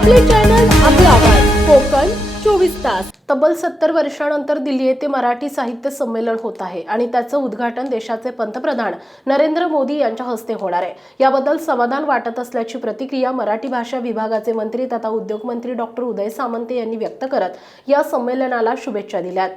आपले चॅनल आपला आवाज. कोकण चोवीस तास. तब्बल सत्तर वर्षानंतर दिल्ली येथे मराठी साहित्य संमेलन होत आहे आणि त्याचं उद्घाटन देशाचे पंतप्रधान नरेंद्र मोदी यांच्या हस्ते होणार आहे. याबद्दल समाधान वाटत असल्याची प्रतिक्रिया मराठी भाषा विभागाचे मंत्री तथा उद्योगमंत्री डॉक्टर उदय सामंत यांनी व्यक्त करत या संमेलनाला शुभेच्छा दिल्यात.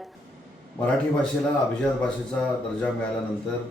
मराठी भाषेला अभिजात भाषेचा दर्जा मिळाल्यानंतर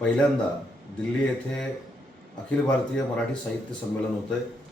पहिल्यांदा दिल्ली येथे अखिल भारतीय मराठी साहित्य संमेलन होत आहे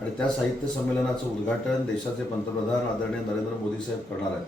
आणि त्या साहित्य संमेलनाचं उद्घाटन देशाचे पंतप्रधान आदरणीय नरेंद्र मोदी साहेब करणार आहेत.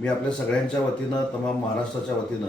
मी आपल्या सगळ्यांच्या वतीनं तमाम महाराष्ट्राच्या वतीनं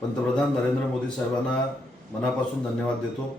पंतप्रधान नरेंद्र मोदी साहेबांना मनापासून धन्यवाद देतो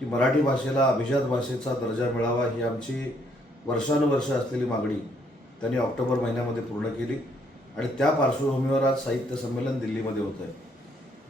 की मराठी भाषेला अभिजात भाषेचा दर्जा मिळावा ही आमची वर्षानुवर्ष असलेली मागणी त्यांनी ऑक्टोबर महिन्यामध्ये पूर्ण केली. आणि त्या पार्श्वभूमीवर आज साहित्य संमेलन दिल्लीमध्ये होतं आहे.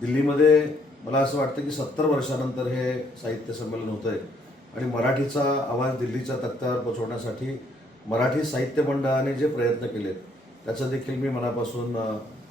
दिल्लीमध्ये मला असं वाटतं की सत्तर वर्षानंतर हे साहित्य संमेलन होतं आहे. आणि मराठीचा आवाज दिल्लीच्या तख्त्यावर पोचवण्यासाठी मराठी साहित्य मंडळाने जे प्रयत्न केलेत त्याचं देखील मी मनापासून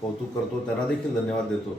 कौतुक करतो. त्यांना देखील धन्यवाद देतो.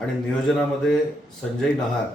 आणि नियोजनामध्ये संजय नहार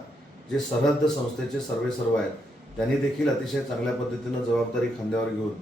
जे सरहद्द संस्थेचे सर्वे सर्व आहेत त्यांनी देखील अतिशय चांगल्या पद्धतीनं जबाबदारी खांद्यावर घेऊन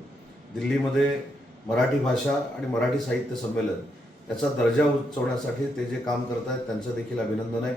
दिल्लीमध्ये मराठी भाषा आणि मराठी साहित्य संमेलन याचा दर्जा उंचवण्यासाठी ते जे काम करत आहेत त्यांचं देखील अभिनंदन आहे.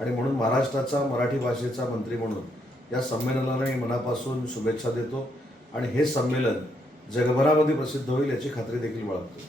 आणि म्हणून महाराष्ट्राचा मराठी भाषेचा मंत्री म्हणून या संमेलनाला मी मनापासून शुभेच्छा देतो आणि हे संमेलन जगभरामध्ये प्रसिद्ध होईल याची खात्री देखील बाळगतो.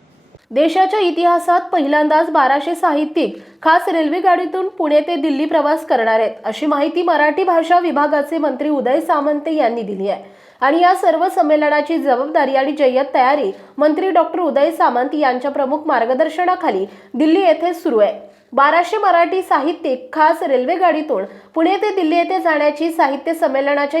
देशाच्या इतिहासात पहिल्यांदाच बाराशे साहित्यिक खास रेल्वे गाडीतून पुणे ते दिल्ली प्रवास करणार आहेत अशी माहिती मराठी भाषा विभागाचे मंत्री उदय सामंत यांनी दिली आहे. आणि या सर्व संमेलनाची जबाबदारी आणि जय्यत तयारी मंत्री डॉक्टर उदय सामंत यांच्या प्रमुख मार्गदर्शनाखाली दिल्ली येथे सुरू आहे. बाराशे मराठी साहित्यिक खास रेल्वे गाडीतून पुणे ते दिल्ली येथे जाण्याची साहित्य संमेलनाच्या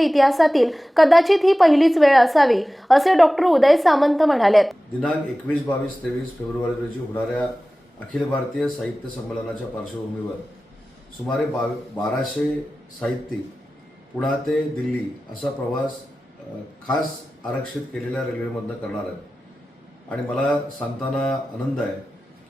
इतिहासातील कदाचित ही पहिलीच वेळ असावी असे डॉक्टर उदय सामंत म्हणाले दिनांक एकवीस बावीस तेवीस फेब्रुवारी रोजी होणाऱ्या अखिल भारतीय साहित्य संमेलनाच्या पार्श्वभूमीवर सुमारे बा बाराशे साहित्यिक पुणा ते दिल्ली असा प्रवास खास आरक्षित केलेल्या रेल्वेमधनं करणार आहेत. आणि मला सांगताना आनंद आहे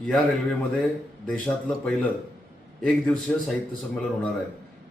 या रेल्वेमध्ये देशातलं पहिलं एक दिवसीय साहित्य संमेलन होणार आहे.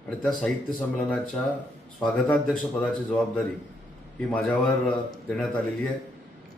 आणि त्या साहित्य संमेलनाच्या स्वागताध्यक्षपदाची जबाबदारी ही माझ्यावर देण्यात आलेली आहे.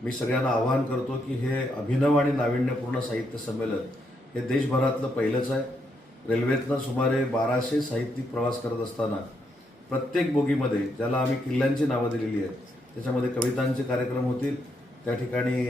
मी सगळ्यांना आवाहन करतो की हे अभिनव आणि नाविन्यपूर्ण साहित्य संमेलन हे देशभरातलं पहिलंच आहे. रेल्वेतनं सुमारे बाराशे साहित्यिक प्रवास करत असताना प्रत्येक बोगीमध्ये ज्याला आम्ही किल्ल्यांची नावं दिलेली आहेत त्याच्यामध्ये कवितांचे कार्यक्रम होतील त्या ठिकाणी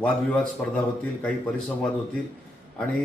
वादविवाद स्पर्धा होतील काही परिसंवाद होतील. आणि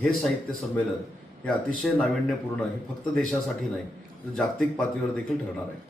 हे साहित्य संमेलन हे अतिशय नाविन्यपूर्ण हे फक्त देशासाठी नाही तर जागतिक पातळीवर देखील ठरणार आहे.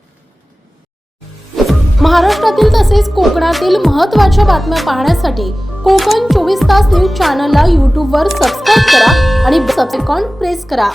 महाराष्ट्रातील तसेच कोकणातील महत्त्वाच्या बातम्या पाहण्यासाठी कोकण चोवीस तास न्यूज चॅनलला यूट्यूबवर सबस्क्राईब करा आणि सबसेकॉन प्रेस करा.